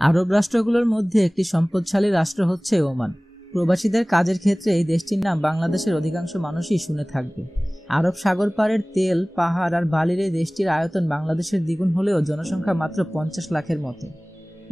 আরব রাষ্ট্রগুলোর মধ্যে একটি সম্পদশালী রাষ্ট্র হচ্ছে ওমান। প্রবাসীদের কাজের ক্ষেত্রে এই দেশটির নাম বাংলাদেশের অধিকাংশ মানুষই শুনে থাকবে। আরব সাগর পাড়ের তেল, পাহাড় আর বালির এই দেশটির আয়তন বাংলাদেশের দ্বিগুণ হলেও জনসংখ্যা মাত্র পঞ্চাশ লাখের মতো।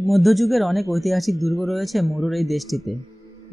মধ্যযুগের অনেক ঐতিহাসিক দুর্গ রয়েছে মরুর এই দেশটিতে।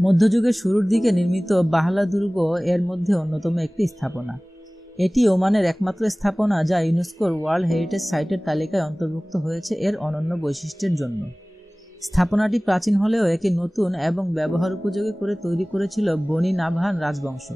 মধ্যযুগের শুরুর দিকে নির্মিত বাহলা দুর্গ এর মধ্যে অন্যতম একটি স্থাপনা। এটি ওমানের একমাত্র স্থাপনা যা ইউনেস্কোর ওয়ার্ল্ড হেরিটেজ সাইটের তালিকায় অন্তর্ভুক্ত হয়েছে এর অনন্য বৈশিষ্ট্যের জন্য। স্থাপনাটি প্রাচীন হলেও একে নতুন এবং ব্যবহার উপযোগী করে তৈরি করেছিল বনি নাভান রাজবংশ,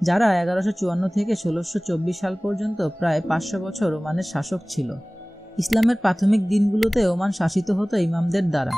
যারা এগারোশো চুয়ান্ন থেকে ষোলোশো চব্বিশ সাল পর্যন্ত প্রায় পাঁচশো বছর ওমানের শাসক ছিল। ইসলামের প্রাথমিক দিনগুলোতে ওমান শাসিত হতো ইমামদের দ্বারা।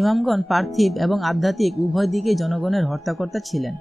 ইমামগণ পার্থিব এবং আধ্যাত্মিক উভয় দিকেই জনগণের হর্তাকর্তা ছিলেন।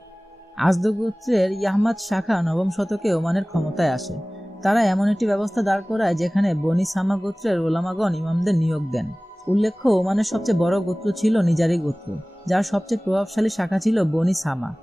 আজদ গোত্রের ইয়াহমাদ শাখা নবম শতকে ওমানের ক্ষমতায় আসে। তারা এমন একটি ব্যবস্থা দাঁড় করায় যেখানে বনি সামা গোত্রের ওলামাগণ ইমামদের নিয়োগ দেন। উল্লেখ্য, ওমানের সবচেয়ে বড় গোত্র ছিল নিজারি গোত্র, যার সবচেয়ে প্রভাবশালী শাখা ছিল বনি সামা।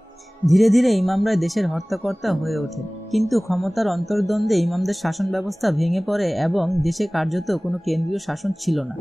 ধীরে ধীরে ইমামরা দেশের হর্তাকর্তা হয়ে ওঠে। কিন্তু ক্ষমতার অন্তর্দ্বন্দ্বে ইমামদের শাসন ব্যবস্থা ভেঙে পড়ে এবং দেশে কার্যত কোনো কেন্দ্রীয় শাসন ছিল না।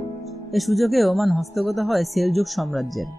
এ সুযোগে ওমান হস্তগত হয় সেলযুগ সাম্রাজ্যের।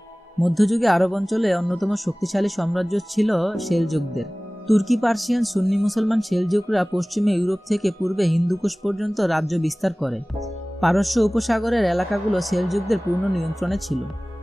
মধ্যযুগে আরব অঞ্চলে অন্যতম শক্তিশালী সাম্রাজ্য ছিল সেলযুগদের তুর্কি, পার্সিয়ান, সুন্নি মুসলমান সেলযুগরা পশ্চিমে ইউরোপ থেকে পূর্বে হিন্দুকুশ পর্যন্ত রাজ্য বিস্তার করে। পারস্য উপসাগরের এলাকাগুলো সেলযুগদের পূর্ণ নিয়ন্ত্রণে ছিল।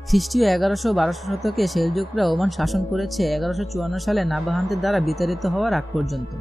খ্রিস্টীয় এগারোশো বারোশো শতকে সেলযুগরা ওমান শাসন করেছে এগারোশো চুয়ান্ন সালে নাবাহানদের দ্বারা বিতাড়িত হওয়ার আগ পর্যন্ত।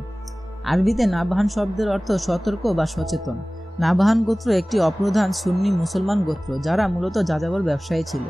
আরবিতে নাবাহান শব্দের অর্থ সতর্ক বা সচেতন। নাবাহান গোত্র একটি অপ্রধান সুন্নি মুসলমান গোত্র যারা মূলত যাযাবর ব্যবসায়ী ছিল।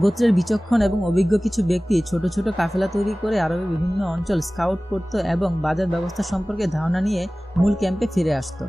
গোত্রের বিচক্ষণ এবং অভিজ্ঞ কিছু ব্যক্তি ছোট ছোট কাফেলা তৈরি করে আরবের বিভিন্ন অঞ্চল স্কাউট করত এবং বাজার ব্যবস্থা সম্পর্কে ধারণা নিয়ে মূল ক্যাম্পে ফিরে আসত।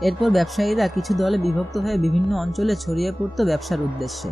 এরপর ব্যবসায়ীরা কিছু দলে বিভক্ত হয়ে বিভিন্ন অঞ্চলে ছড়িয়ে পড়ত ব্যবসার উদ্দেশ্যে।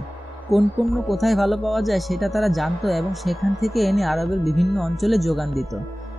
কোন পণ্য কোথায় ভালো পাওয়া যায় সেটা তারা জানতো এবং সেখান থেকে এনে আরবের বিভিন্ন অঞ্চলে যোগান দিত।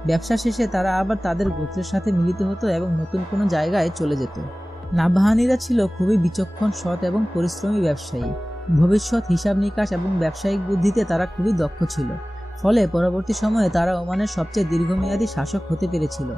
ব্যবসা শেষে তারা আবার তাদের গোত্রের সাথে মিলিত হতো এবং নতুন কোনো জায়গায় চলে যেত। নাবাহানিরা ছিল খুবই বিচক্ষণ, সৎ এবং পরিশ্রমী ব্যবসায়ী। ভবিষ্যৎ হিসাব নিকাশ এবং ব্যবসায়িক বুদ্ধিতে তারা খুবই দক্ষ ছিল। ফলে পরবর্তী সময়ে তারা ওমানের সবচেয়ে দীর্ঘমেয়াদী শাসক হতে পেরেছিল।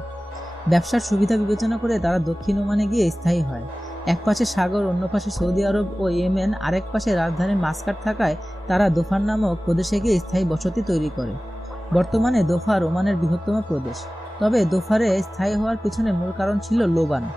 ব্যবসার সুবিধা বিবেচনা করে তারা দক্ষিণ ওমানে গিয়ে স্থায়ী হয়। এক পাশে সাগর, অন্য পাশে সৌদি আরব ও ইয়েমেন, আরেক পাশে রাজধানীর মাস্কাট থাকায় তারা দোফার নামক প্রদেশে গিয়ে স্থায়ী বসতি তৈরি করে। বর্তমানে দোফার ওমানের বৃহত্তম প্রদেশ। তবে দোফারে স্থায়ী হওয়ার পিছনে মূল কারণ ছিল লোবান।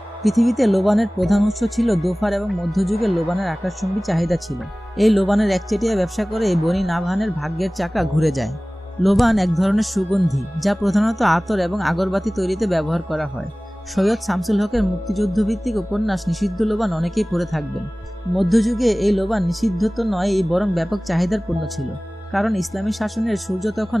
পৃথিবীতে লোবানের প্রধান উৎস ছিল দোফার এবং মধ্যযুগে লোবানের আকাশচুম্বী চাহিদা ছিল। এই লোবানের একচেটিয়া ব্যবসা করে এই বনি নাভানের ভাগ্যের চাকা ঘুরে যায়। লোবান এক ধরনের সুগন্ধি, যা প্রধানত আতর এবং আগরবাতি তৈরিতে ব্যবহার করা হয়। সৈয়দ শামসুল হকের মুক্তিযুদ্ধ ভিত্তিক উপন্যাস নিষিদ্ধ লোবান অনেকেই পড়ে থাকবেন। মধ্যযুগে এই লোবান নিষিদ্ধ তো নয় এই বরং ব্যাপক চাহিদার পণ্য ছিল। কারণ ইসলামী শাসনের সূর্য তখন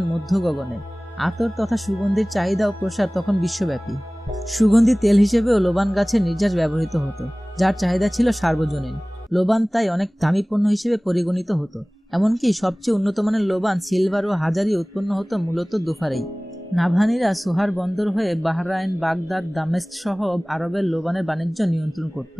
মধ্য গগনে আতর তথা সুগন্ধির চাহিদা ও প্রসার তখন বিশ্বব্যাপী। সুগন্ধি তেল হিসেবেও লোবান গাছের নির্যাস ব্যবহৃত হতো, যার চাহিদা ছিল সার্বজনীন। লোবান তাই অনেক দামি পণ্য হিসেবে পরিগণিত হতো, এমনকি সবচেয়ে উন্নত মানের লোবান সিলভার ও হাজারি উৎপন্ন হতো মূলত দুফারেই। নাভানিরা সোহার বন্দর হয়ে বাহরাইন, বাগদাদ, দামেস্ক সহ আরবের লোবানের বাণিজ্য নিয়ন্ত্রণ করত।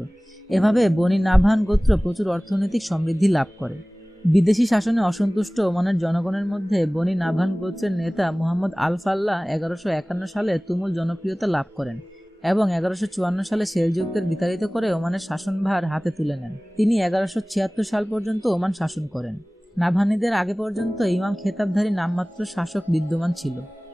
এভাবে বনি নাভান গোত্র প্রচুর অর্থনৈতিক সমৃদ্ধি লাভ করে। বিদেশি শাসনে অসন্তুষ্ট ওমানের জনগণের মধ্যে বনি নাভান গোত্রের নেতা মোহাম্মদ আলফাল্লাহ এগারোশো একান্ন সালে তুমুল জনপ্রিয়তা লাভ করেন এবং এগারোশো চুয়ান্ন সালে সেলযুগদের বিতাড়িত করে ওমানের শাসনভার হাতে তুলে নেন। তিনি এগারোশো ছিয়াত্তর সাল পর্যন্ত ওমান শাসন করেন। নাভানিদের আগে পর্যন্ত ইমাম খেতাবধারী নামমাত্র শাসক বিদ্যমান ছিল।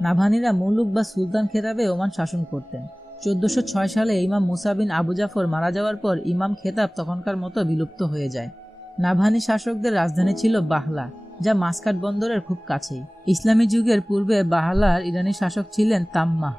নাভানিরা মুলুক বা সুলতান খেতাবে ওমান শাসন করতেন। চোদ্দশো ছয় সালে ইমাম মুসাবিন আবু জাফর মারা যাওয়ার পর ইমাম খেতাব তখনকার মতো বিলুপ্ত হয়ে যায়। নাভানি শাসকদের রাজধানী ছিল বাহলা, যা মাস্কাট বন্দরের খুব কাছেই। ইসলামী যুগের পূর্বে বাহলার ইরানি শাসক ছিলেন তাম্মাহ,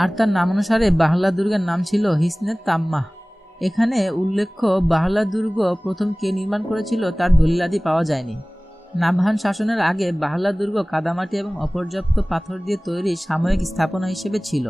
আর তার নামানুসারে বাহলা দুর্গের নাম ছিল হিসনে তাম্মাহ। এখানে উল্লেখ্য, বাহলা দুর্গ প্রথম কে নির্মাণ করেছিল তার দলিলাদি পাওয়া যায়নি। নাভান শাসনের আগে বাহলা দুর্গ কাদামাটি এবং অপর্যাপ্ত পাথর দিয়ে তৈরি সাময়িক স্থাপনা হিসেবে ছিল।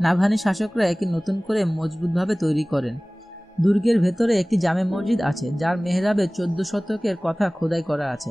নাভানি শাসকরা একে নতুন করে মজবুতভাবে তৈরি করেন। দুর্গের ভেতরে একটি জামে মসজিদ আছে, যার মেহরাবে চোদ্দ শতকের কথা খোদাই করা আছে।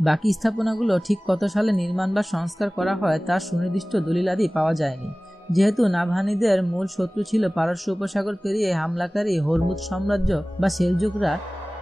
বাকি স্থাপনাগুলো ঠিক কত সালে নির্মাণ বা সংস্কার করা হয় তার সুনির্দিষ্ট দলিলাদি পাওয়া যায়নি। যেহেতু নাভানিদের মূল শত্রু ছিল পারস্য উপসাগর পেরিয়ে হামলাকারী হরমুদ সাম্রাজ্য বা সেলযুগরা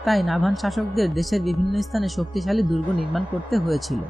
তাই নাভান শাসকদের দেশের বিভিন্ন স্থানে শক্তিশালী দুর্গ নির্মাণ করতে হয়েছিল।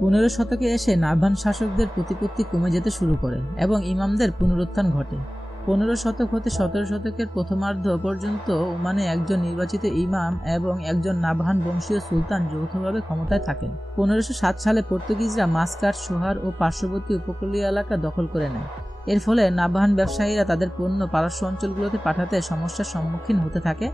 পনেরো শতকে এসে নাভান শাসকদের প্রতিপত্তি কমে যেতে শুরু করে এবং ইমামদের পুনরুত্থান ঘটে। পনেরো শতক হতে সতেরো শতকের প্রথমার্ধ পর্যন্ত ওমানে একজন নির্বাচিত ইমাম এবং একজন নাবহান বংশীয় সুলতান যৌথভাবে ক্ষমতায় থাকেন। পনেরোশো সাত সালে পর্তুগিজরা মাস্কাট, সোহার ও পার্শ্ববর্তী উপকূলীয় এলাকা দখল করে নেয়। এর ফলে নাবহান ব্যবসায়ীরা তাদের পণ্য পারস্য অঞ্চলগুলোতে পাঠাতে সমস্যার সম্মুখীন হতে থাকে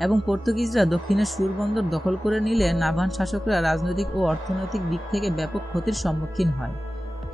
এবং পর্তুগিজরা দক্ষিণের সুরবন্দর দখল করে নিলে নাবহান শাসকরা রাজনৈতিক ও অর্থনৈতিক দিক থেকে ব্যাপক ক্ষতির সম্মুখীন হয়।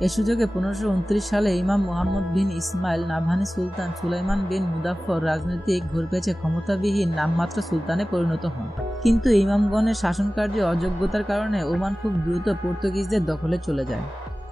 এ সুযোগে পনেরোশো উনত্রিশ সালে ইমাম মোহাম্মদ বিন ইসমাইল নাভানি সুলতান সুলাইমান বিন মুদাফর রাজনৈতিক ঘুরপেছে ক্ষমতাবিহীন নামমাত্র সুলতানে পরিণত হন। কিন্তু ইমামগণের শাসনকার্যে অযোগ্যতার কারণে ওমান খুব দ্রুত পর্তুগিজদের দখলে চলে যায়।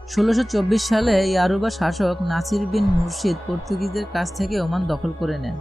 ষোলোশো চব্বিশ সালে ইয়ারুবা শাসক নাসির বিন মুর্শিদ পর্তুগিজদের কাছ থেকে ওমান দখল করে নেন।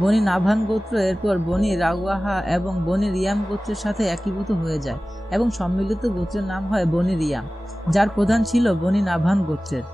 বনি নাভান গোত্র এরপর বনি রাগুয়াহা এবং বনি রিয়াম গোত্রের সাথে একীভূত হয়ে যায় এবং সম্মিলিত গোত্রের নাম হয় বনি রিয়াম, যার প্রধান ছিল বনি নাভান গোত্রের।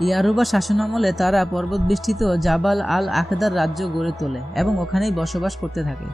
ইয়ারুবা শাসনামলে তারা পর্বত বেষ্টিত জাবাল আল আখদার রাজ্য গড়ে তোলে এবং ওখানেই বসবাস করতে থাকে।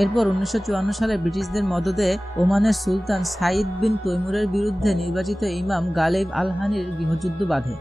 এরপর উনিশশো চুয়ান্ন সালে ব্রিটিশদের মদদে ওমানের সুলতান সাইদ বিন তৈমুরের বিরুদ্ধে নির্বাচিত ইমাম গালেব আলহানির গৃহযুদ্ধ বাঁধে।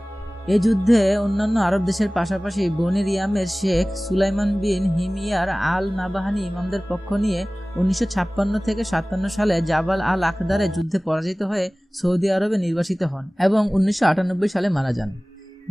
এ যুদ্ধে অন্যান্য আরব দেশের পাশাপাশি বনির ইয়ামের Sheikh Sulaiman bin Himyar al Nabahani ইমামদের পক্ষ নিয়ে উনিশশো ছাপ্পান্ন থেকে সাতান্ন সালে জাবাল আল আখদারে যুদ্ধে পরাজিত হয়ে সৌদি আরবে নির্বাসিত হন এবং উনিশশো আটানব্বই সালে মারা যান।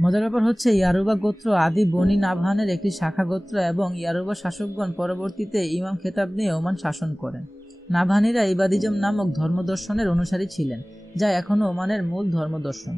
মজার ব্যাপার হচ্ছে, ইয়ারুবা গোত্র আদি বনি নাভানের একটি শাখা গোত্র এবং ইয়ারুবা শাসকগণ পরবর্তীতে ইমাম খেতাব নিয়ে ওমান শাসন করেন। নাভানিরা ইবাদিজম নামক ধর্মদর্শনের অনুসারী ছিলেন, যা এখনও ওমানের মূল ধর্মদর্শন।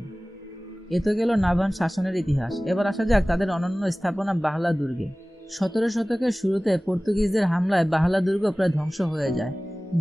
এ তো গেল নাভান শাসনের ইতিহাস। এবার আসা যাক তাদের অনন্য স্থাপনা বাহলা দুর্গে সতেরো শতকের শুরুতে পর্তুগিজদের হামলায় বাহলা দুর্গ প্রায় ধ্বংস হয়ে যায়।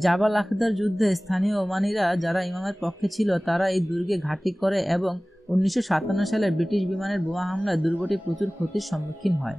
জাবাল আখদার যুদ্ধে স্থানীয় ওমানিরা যারা ইমামের পক্ষে ছিল, তারা এই দুর্গে ঘাঁটি করে এবং উনিশশো সাতান্ন সালে ব্রিটিশ বিমানের বোমা হামলায় দুর্গটি প্রচুর ক্ষতির সম্মুখীন হয়।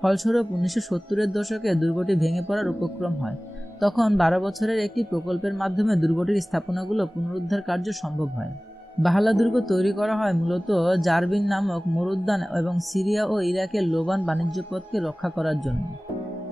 ফলস্বরূপ, উনিশশো সত্তরের দশকে দুর্গটি ভেঙে পড়ার উপক্রম হয়। তখন বারো বছরের একটি প্রকল্পের মাধ্যমে দুর্গটির স্থাপনাগুলো পুনরুদ্ধার কার্য সম্ভব হয়। বাহালা দুর্গ তৈরি করা হয় মূলত জারবিন নামক মরুদ্যান এবং সিরিয়া ও ইরাকের লোবান বাণিজ্য পথকে রক্ষা করার জন্য।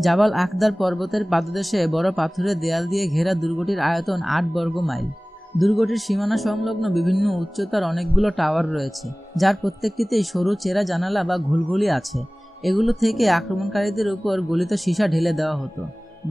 জাবাল আখদার পর্বতের পাদদেশে বড় পাথরের দেয়াল দিয়ে ঘেরা দুর্গটির আয়তন আট বর্গ মাইল। দুর্গটির সীমানা সংলগ্ন বিভিন্ন উচ্চতার অনেকগুলো টাওয়ার রয়েছে, যার প্রত্যেকটিতেই সরু চেরা জানালা বা ঘুলঘুলি আছে। এগুলো থেকে আক্রমণকারীদের উপর গলিত সীসা ঢেলে দেওয়া হতো।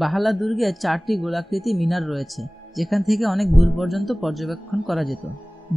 বাহালা দুর্গে চারটি গোলাকৃতি মিনার রয়েছে, যেখান থেকে অনেক দূর পর্যন্ত পর্যবেক্ষণ করা যেত।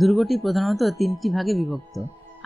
দুর্গটি প্রধানত তিনটি ভাগে বিভক্ত।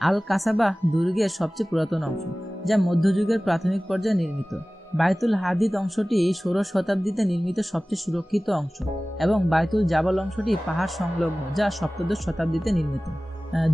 আল কাসাবাহ দুর্গের সবচেয়ে পুরাতন অংশ, যা মধ্যযুগের প্রাথমিক পর্যায়ে নির্মিত। বায়তুল হাদিদ অংশটি ষোড়শ শতাব্দীতে নির্মিত সবচেয়ে সুরক্ষিত অংশ এবং বায়তুল জাবাল অংশটি পাহাড় সংলগ্ন, যা সপ্তদশ শতাব্দীতে নির্মিত।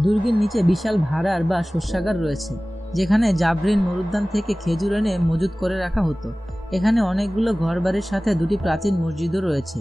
দুর্গের নিচে বিশাল ভাড়ার বা শস্যাগার রয়েছে, যেখানে জাবরিন মরুদ্যান থেকে খেজুর এনে মজুত করে রাখা হতো। এখানে অনেকগুলো ঘরবাড়ির সাথে দুটি প্রাচীন মসজিদও রয়েছে।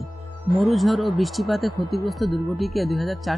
মরুঝড় ও বৃষ্টিপাতে ক্ষতিগ্রস্ত দুর্গটিকে দুই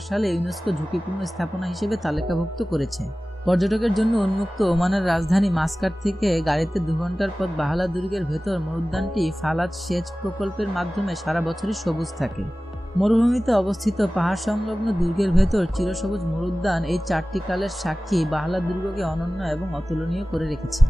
সালে ইউনেস্কো ঝুঁকিপূর্ণ স্থাপনা হিসেবে তালিকাভুক্ত করেছে। পর্যটকের জন্য উন্মুক্ত ওমানের রাজধানী মাস্কাট থেকে গাড়িতে দু ঘণ্টার পথ বাহালা দুর্গের ভেতর মরুদ্যানটি ফালাদ সেচ প্রকল্পের মাধ্যমে সারা বছরই সবুজ থাকে। মরুভূমিতে অবস্থিত পাহাড় সংলগ্ন দুর্গের ভেতর চিরসবুজ মরুদ্যান এই চারটি কালের সাক্ষী বাহালা দুর্গকে অনন্য এবং অতুলনীয় করে রেখেছে।